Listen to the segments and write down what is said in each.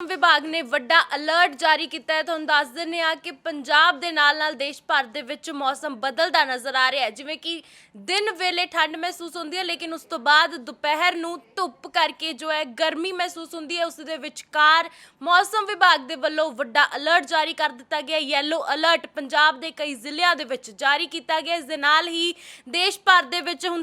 ਵਿਭਾਗ ਨੇ ਵੱਡਾ ਅਲਰਟ ਜਾਰੀ ਕੀਤਾ ਹੈ। ਤੁਹਾਨੂੰ ਦੱਸ ਦਿੰਦੇ ਆ ਕਿ ਪੰਜਾਬ ਦੇ ਨਾਲ-ਨਾਲ ਦੇਸ਼ ਭਰ ਦੇ ਵਿੱਚ ਮੌਸਮ ਬਦਲਦਾ ਨਜ਼ਰ ਆ ਰਿਹਾ ਹੈ। ਜਿਵੇਂ ਕਿ ਦਿਨ ਵੇਲੇ ਠੰਡ ਮਹਿਸੂਸ ਹੁੰਦੀ ਹੈ, ਲੇਕਿਨ ਉਸ ਤੋਂ ਬਾਅਦ ਦੁਪਹਿਰ ਨੂੰ ਧੁੱਪ ਕਰਕੇ ਜੋ ਹੈ ਗਰਮੀ ਮਹਿਸੂਸ ਹੁੰਦੀ ਹੈ, ਉਸ ਦੇ ਵਿਚਕਾਰ ਮੌਸਮ ਵਿਭਾਗ ਦੇ ਵੱਲੋਂ ਵੱਡਾ ਅਲਰਟ ਜਾਰੀ ਕਰ ਦਿੱਤਾ ਗਿਆ ਯੈਲੋ ਅਲਰਟ ਪੰਜਾਬ ਦੇ ਕਈ ਜ਼ਿਲ੍ਹਿਆਂ ਦੇ ਵਿੱਚ ਜਾਰੀ ਕੀਤਾ ਗਿਆ ਇਸ ਦੇ ਨਾਲ ਹੀ ਦੇਸ਼ ਭਰ ਦੇ ਵਿੱਚ ਹੁਣ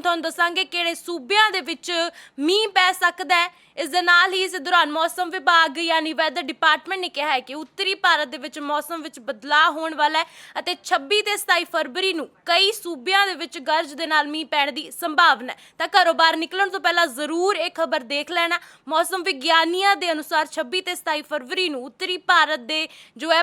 ਤੁਹਾਨੂੰ ਦੱਸਾਂਗੇ ਕਿਹੜੇ ਸੂਬਿਆਂ ਦੇ ਵਿੱਚ ਮੀਂਹ ਪੈ ਸਕਦਾ ਹੈ। ਇਸ ਦੇ ਨਾਲ ਹੀ ਇਸ ਦੌਰਾਨ ਮੌਸਮ ਵਿਭਾਗ, ਯਾਨੀ ਵੈਦਰ ਡਿਪਾਰਟਮੈਂਟ ਨੇ ਕਿਹਾ ਹੈ ਕਿ ਉੱਤਰੀ ਭਾਰਤ ਦੇ ਵਿੱਚ ਮੌਸਮ ਵਿੱਚ ਬਦਲਾਅ ਹੋਣ ਵਾਲਾ ਹੈ ਅਤੇ 26 ਤੇ 27 ਫਰਵਰੀ ਨੂੰ ਕਈ ਸੂਬਿਆਂ ਦੇ ਵਿੱਚ ਗਰਜ ਦੇ ਨਾਲ ਮੀਂਹ ਪੈਣ ਦੀ ਸੰਭਾਵਨਾ ਹੈ। ਤਾਂ ਘਰੋਂ ਬਾਹਰ ਨਿਕਲਣ ਤੋਂ ਪਹਿਲਾਂ ਜ਼ਰੂਰ ਇਹ ਖਬਰ ਦੇਖ ਲੈਣਾ। ਮੌਸਮ ਵਿਗਿਆਨੀਆਂ ਦੇ ਅਨੁਸਾਰ 26 ਤੇ 27 ਫਰਵਰੀ ਨੂੰ ਉੱਤਰੀ ਭਾਰਤ ਦੇ ਜੋ ਹੈ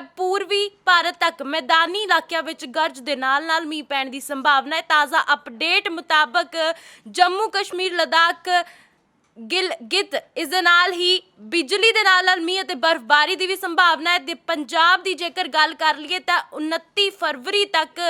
ਪੂਰਬੀ ਭਾਰਤ ਤੱਕ ਮੈਦਾਨੀ ਇਲਾਕਿਆਂ ਵਿੱਚ ਗਰਜ ਦੇ ਨਾਲ ਨਾਲ ਮੀਂਹ ਪੈਣ ਦੀ ਸੰਭਾਵਨਾ ਹੈ। ਤਾਜ਼ਾ ਅਪਡੇਟ ਮੁਤਾਬਕ ਜੰਮੂ ਕਸ਼ਮੀਰ, ਲਦਾਖ ਗਿਲ ਗਿੱਤ ਇਸ ਦੇ ਨਾਲ ਹੀ ਬਿਜਲੀ ਦੇ ਨਾਲ ਨਾਲ ਮੀਂਹ ਅਤੇ ਬਰਫ਼ਬਾਰੀ ਦੀ ਵੀ ਸੰਭਾਵਨਾ ਹੈ। ਤੇ ਪੰਜਾਬ ਦੀ ਜੇਕਰ ਗੱਲ ਕਰ ਲਈਏ ਤਾਂ 29 ਫਰਵਰੀ ਤੱਕ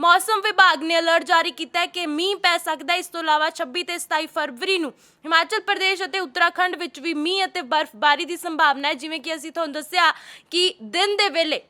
ਮੌਸਮ ਵਿਭਾਗ ਨੇ ਅਲਰਟ ਜਾਰੀ ਕੀਤਾ ਹੈ ਕਿ ਮੀਂਹ ਪੈ ਸਕਦਾ ਹੈ। ਇਸ ਤੋਂ ਇਲਾਵਾ 26 ਤੇ 27 ਫਰਵਰੀ ਨੂੰ ਹਿਮਾਚਲ ਪ੍ਰਦੇਸ਼ ਅਤੇ ਉੱਤਰਾਖੰਡ ਵਿੱਚ ਵੀ ਮੀਂਹ ਅਤੇ ਬਰਫ਼ਬਾਰੀ ਦੀ ਸੰਭਾਵਨਾ ਹੈ। ਜਿਵੇਂ ਕਿ ਅਸੀਂ ਤੁਹਾਨੂੰ ਦੱਸਿਆ ਕਿ ਦਿਨ ਦੇ ਵੇਲੇ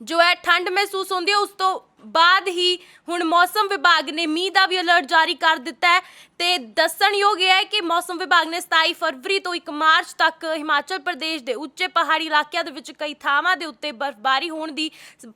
ਜੋ ਹੈ ਠੰਡ ਮਹਿਸੂਸ ਹੁੰਦੀ ਹੈ, ਉਸ ਤੋਂ ਬਾਅਦ ਹੀ ਹੁਣ ਮੌਸਮ ਵਿਭਾਗ ਨੇ ਮੀਂਹ ਦਾ ਵੀ ਅਲਰਟ ਜਾਰੀ ਕਰ ਦਿੱਤਾ ਹੈ ਤੇ ਦੱਸਣਯੋਗ ਇਹ ਹੈ ਕਿ ਮੌਸਮ ਵਿਭਾਗ ਨੇ 27 ਫਰਵਰੀ ਤੋਂ 1 ਮਾਰਚ ਤੱਕ ਹਿਮਾਚਲ ਪ੍ਰਦੇਸ਼ ਦੇ ਉੱਚੇ ਪਹਾੜੀ ਇਲਾਕਿਆਂ ਦੇ ਵਿੱਚ ਕਈ ਥਾਵਾਂ ਦੇ ਉੱਤੇ ਬਰਫ਼ਬਾਰੀ ਹੋਣ ਦੀ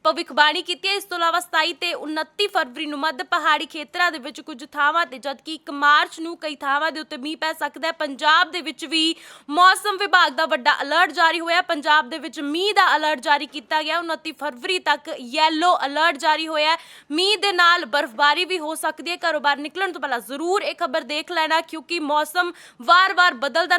ਭਵਿੱਖਬਾਣੀ ਕੀਤੀ ਹੈ। ਇਸ ਤੋਂ ਇਲਾਵਾ 27 ਤੇ 29 ਫਰਵਰੀ ਨੂੰ ਮੱਧ ਪਹਾੜੀ ਖੇਤਰਾਂ ਦੇ ਵਿੱਚ ਕੁਝ ਥਾਵਾਂ ਤੇ ਜਦਕਿ 1 ਮਾਰਚ ਨੂੰ ਕਈ ਥਾਵਾਂ ਦੇ ਉੱਤੇ ਮੀਂਹ ਪੈ ਸਕਦਾ ਹੈ। ਪੰਜਾਬ ਦੇ ਵਿੱਚ ਵੀ ਮੌਸਮ ਵਿਭਾਗ ਦਾ ਵੱਡਾ ਅਲਰਟ ਜਾਰੀ ਹੋਇਆ ਪੰਜਾਬ ਦੇ ਵਿੱਚ ਮੀਂਹ ਦਾ ਅਲਰਟ ਜਾਰੀ ਕੀਤਾ ਗਿਆ। 29 ਫਰਵਰੀ ਤੱਕ ਯੈਲੋ ਅਲਰਟ ਜਾਰੀ ਹੋਇਆ ਮੀਂਹ ਦੇ ਨਾਲ ਬਰਫ਼ਬਾਰੀ ਵੀ ਹੋ ਸਕਦੀ ਹੈ। ਘਰੋਂ ਬਾਹਰ ਨਿਕਲਣ ਤੋਂ ਪਹਿਲਾਂ ਜ਼ਰੂਰ ਇਹ ਖਬਰ ਦੇਖ ਲੈਣਾ, ਕਿਉਂਕਿ ਮੌਸਮ ਵਾਰ-ਵਾਰ ਬਦਲਦਾ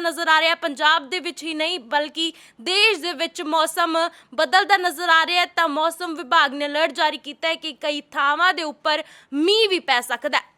ਨਜ਼ਰ ਆ ਰਿਹਾ ਪੰਜਾਬ ਦੇ ਵਿੱਚ ਹੀ ਨਹੀਂ, ਬਲਕਿ ਦੇਸ਼ ਦੇ ਵਿੱਚ ਮੌਸਮ ਬਦਲਦਾ ਨਜ਼ਰ ਆ ਰਿਹਾ ਤਾਂ ਮੌਸਮ ਵਿਭਾਗ ਨੇ ਅਲਰਟ ਜਾਰੀ ਕੀਤਾ ਹੈ ਕਿ ਕਈ ਥਾਵਾਂ ਦੇ ਉੱਪਰ ਮੀਂਹ ਵੀ ਪੈ ਸਕਦਾ ਹੈ।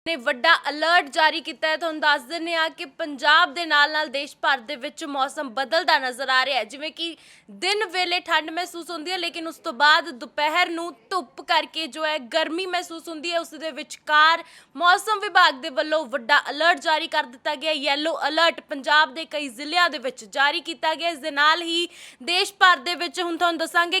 ਨੇ ਵੱਡਾ ਅਲਰਟ ਜਾਰੀ ਕੀਤਾ ਹੈ। ਤੁਹਾਨੂੰ ਦੱਸ ਦਿੰਦੇ ਆ ਕਿ ਪੰਜਾਬ ਦੇ ਨਾਲ-ਨਾਲ ਦੇਸ਼ ਭਰ ਦੇ ਵਿੱਚ ਮੌਸਮ ਬਦਲਦਾ ਨਜ਼ਰ ਆ ਰਿਹਾ ਹੈ। ਜਿਵੇਂ ਕਿ ਦਿਨ ਵੇਲੇ ਠੰਡ ਮਹਿਸੂਸ ਹੁੰਦੀ ਹੈ, ਲੇਕਿਨ ਉਸ ਤੋਂ ਬਾਅਦ ਦੁਪਹਿਰ ਨੂੰ ਧੁੱਪ ਕਰਕੇ ਜੋ ਹੈ ਗਰਮੀ ਮਹਿਸੂਸ ਹੁੰਦੀ ਹੈ, ਉਸ ਦੇ ਵਿਚਕਾਰ ਮੌਸਮ ਵਿਭਾਗ ਦੇ ਵੱਲੋਂ ਵੱਡਾ ਅਲਰਟ ਜਾਰੀ ਕਰ ਦਿੱਤਾ ਗਿਆ ਯੈਲੋ ਅਲਰਟ ਪੰਜਾਬ ਦੇ ਕਈ ਜ਼ਿਲ੍ਹਿਆਂ ਦੇ ਵਿੱਚ ਜਾਰੀ ਕੀਤਾ ਗਿਆ ਇਸ ਦੇ ਨਾਲ ਹੀ ਦੇਸ਼ ਭਰ ਦੇ ਵਿੱਚ ਹੁਣ ਤੁਹਾਨੂੰ ਦੱਸਾਂਗੇ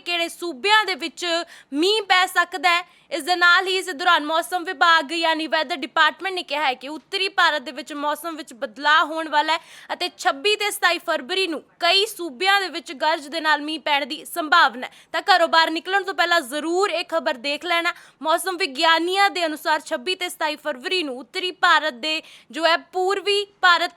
ਕਿਹੜੇ ਸੂਬਿਆਂ ਦੇ ਵਿੱਚ ਮੀਂਹ ਪੈ ਸਕਦਾ ਹੈ। ਇਸ ਦੇ ਨਾਲ ਹੀ ਇਸ ਦੌਰਾਨ ਮੌਸਮ ਵਿਭਾਗ, ਯਾਨੀ ਵੈਦਰ ਡਿਪਾਰਟਮੈਂਟ ਨੇ ਕਿਹਾ ਹੈ ਕਿ ਉੱਤਰੀ ਭਾਰਤ ਦੇ ਵਿੱਚ ਮੌਸਮ ਵਿੱਚ ਬਦਲਾਅ ਹੋਣ ਵਾਲਾ ਹੈ ਅਤੇ 26 ਤੇ 27 ਫਰਵਰੀ ਨੂੰ ਕਈ ਸੂਬਿਆਂ ਦੇ ਵਿੱਚ ਗਰਜ ਦੇ ਨਾਲ ਮੀਂਹ ਪੈਣ ਦੀ ਸੰਭਾਵਨਾ ਹੈ। ਤਾਂ ਘਰੋਂ ਬਾਹਰ ਨਿਕਲਣ ਤੋਂ ਪਹਿਲਾਂ ਜ਼ਰੂਰ ਇਹ ਖਬਰ ਦੇਖ ਲੈਣਾ। ਮੌਸਮ ਵਿਗਿਆਨੀਆਂ ਦੇ ਅਨੁਸਾਰ 26 ਤੇ 27 ਫਰਵਰੀ ਨੂੰ ਉੱਤਰੀ ਭਾਰਤ ਦੇ ਜੋ ਹੈ ਪੂਰਬੀ ਭਾਰਤ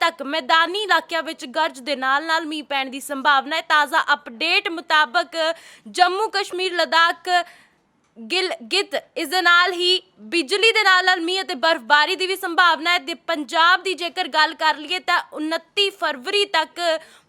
ਤੱਕ ਮੈਦਾਨੀ ਇਲਾਕਿਆਂ ਵਿੱਚ ਗਰਜ ਦੇ ਨਾਲ ਨਾਲ ਮੀਂਹ ਪੈਣ ਦੀ ਸੰਭਾਵਨਾ ਹੈ। ਤਾਜ਼ਾ ਅਪਡੇਟ ਮੁਤਾਬਕ ਜੰਮੂ ਕਸ਼ਮੀਰ, ਲਦਾਖ ਗਿਲ ਗਿੱਤ ਇਸ ਦੇ ਨਾਲ ਹੀ ਬਿਜਲੀ ਦੇ ਨਾਲ ਨਾਲ ਮੀਂਹ ਅਤੇ ਬਰਫ਼ਬਾਰੀ ਦੀ ਵੀ ਸੰਭਾਵਨਾ ਹੈ। ਤੇ ਪੰਜਾਬ ਦੀ ਜੇਕਰ ਗੱਲ ਕਰ ਲਈਏ ਤਾਂ 29 ਫਰਵਰੀ ਤੱਕ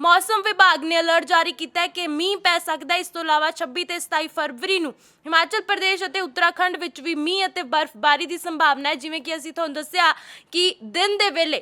ਮੌਸਮ ਵਿਭਾਗ ਨੇ ਅਲਰਟ ਜਾਰੀ ਕੀਤਾ ਹੈ ਕਿ ਮੀਂਹ ਪੈ ਸਕਦਾ ਹੈ। ਇਸ ਤੋਂ ਇਲਾਵਾ 26 ਤੇ 27 ਫਰਵਰੀ ਨੂੰ ਹਿਮਾਚਲ ਪ੍ਰਦੇਸ਼ ਅਤੇ ਉੱਤਰਾਖੰਡ ਵਿੱਚ ਵੀ ਮੀਂਹ ਅਤੇ ਬਰਫ਼ਬਾਰੀ ਦੀ ਸੰਭਾਵਨਾ ਹੈ। ਜਿਵੇਂ ਕਿ ਅਸੀਂ ਤੁਹਾਨੂੰ ਦੱਸਿਆ ਕਿ ਦਿਨ ਦੇ ਵੇਲੇ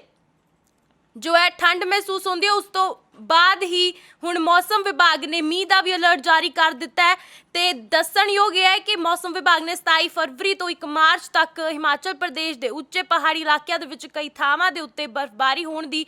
ਜੋ ਹੈ ਠੰਡ ਮਹਿਸੂਸ ਹੁੰਦੀ ਹੈ, ਉਸ ਤੋਂ ਬਾਅਦ ਹੀ ਹੁਣ ਮੌਸਮ ਵਿਭਾਗ ਨੇ ਮੀਂਹ ਦਾ ਵੀ ਅਲਰਟ ਜਾਰੀ ਕਰ ਦਿੱਤਾ ਹੈ ਤੇ ਦੱਸਣਯੋਗ ਇਹ ਹੈ ਕਿ ਮੌਸਮ ਵਿਭਾਗ ਨੇ 27 ਫਰਵਰੀ ਤੋਂ 1 ਮਾਰਚ ਤੱਕ ਹਿਮਾਚਲ ਪ੍ਰਦੇਸ਼ ਦੇ ਉੱਚੇ ਪਹਾੜੀ ਇਲਾਕਿਆਂ ਦੇ ਵਿੱਚ ਕਈ ਥਾਵਾਂ ਦੇ ਉੱਤੇ ਬਰਫ਼ਬਾਰੀ ਹੋਣ ਦੀ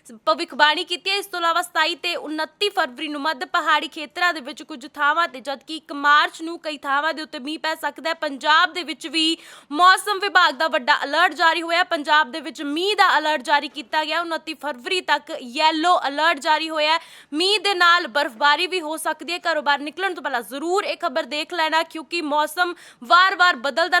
ਭਵਿੱਖਬਾਣੀ ਕੀਤੀ ਹੈ। ਇਸ ਤੋਂ ਇਲਾਵਾ 27 ਤੇ 29 ਫਰਵਰੀ ਨੂੰ ਮੱਧ ਪਹਾੜੀ ਖੇਤਰਾਂ ਦੇ ਵਿੱਚ ਕੁਝ ਥਾਵਾਂ ਤੇ, ਜਦਕਿ 1 ਮਾਰਚ ਨੂੰ ਕਈ ਥਾਵਾਂ ਦੇ ਉੱਤੇ ਮੀਂਹ ਪੈ ਸਕਦਾ ਹੈ। ਪੰਜਾਬ ਦੇ ਵਿੱਚ ਵੀ ਮੌਸਮ ਵਿਭਾਗ ਦਾ ਵੱਡਾ ਅਲਰਟ ਜਾਰੀ ਹੋਇਆ ਪੰਜਾਬ ਦੇ ਵਿੱਚ ਮੀਂਹ ਦਾ ਅਲਰਟ ਜਾਰੀ ਕੀਤਾ ਗਿਆ। 29 ਫਰਵਰੀ ਤੱਕ ਯੈਲੋ ਅਲਰਟ ਜਾਰੀ ਹੋਇਆ ਮੀਂਹ ਦੇ ਨਾਲ ਬਰਫ਼ਬਾਰੀ ਵੀ ਹੋ ਸਕਦੀ ਹੈ। ਘਰੋਂ ਬਾਹਰ ਨਿਕਲਣ ਤੋਂ ਪਹਿਲਾਂ ਜ਼ਰੂਰ ਇਹ ਖਬਰ ਦੇਖ ਲੈਣਾ, ਕਿਉਂਕਿ ਮੌਸਮ ਵਾਰ-ਵਾਰ ਬਦਲਦਾ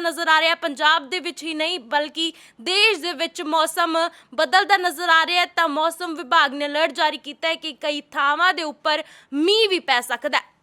ਨਜ਼ਰ ਆ ਰਿਹਾ ਪੰਜਾਬ ਦੇ ਵਿੱਚ ਹੀ ਨਹੀਂ, ਬਲਕਿ ਦੇਸ਼ ਦੇ ਵਿੱਚ ਮੌਸਮ ਬਦਲਦਾ ਨਜ਼ਰ ਆ ਰਿਹਾ ਤਾਂ ਮੌਸਮ ਵਿਭਾਗ ਨੇ ਅਲਰਟ ਜਾਰੀ ਕੀਤਾ ਹੈ ਕਿ ਕਈ ਥਾਵਾਂ ਦੇ ਉੱਪਰ ਮੀਂਹ ਵੀ ਪੈ ਸਕਦਾ ਹੈ।